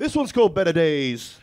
This one's called Better Days.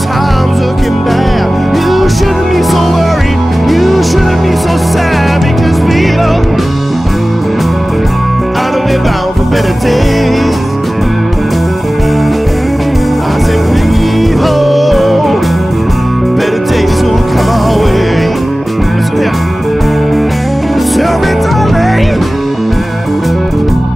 Time's looking bad, you shouldn't be so worried. You shouldn't be so sad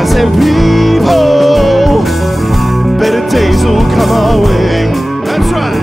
I said, people, better days will come our way. That's right.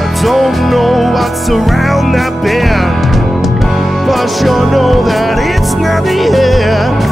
I don't know what's around that bend. But I sure know that it's not the end.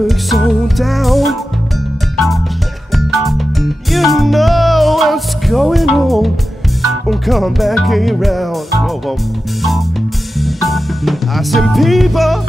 Look so down. You know what's going on. Won't come back around. No, won't. I said, people,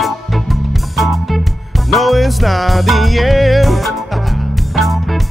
no, it's not the end.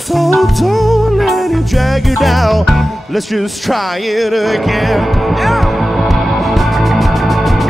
So don't let it drag you down. Let's just try it again. Yeah.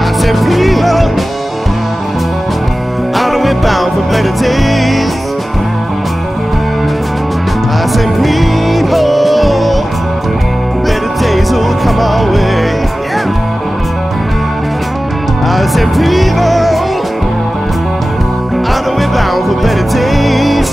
I said, people, bound for better days. I said, people, better days will come our way. Yeah. I said, people, I know we're bound for better days.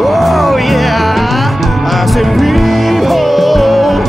Oh, yeah. I said, people,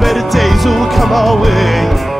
better days will come our way.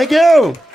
Thank you.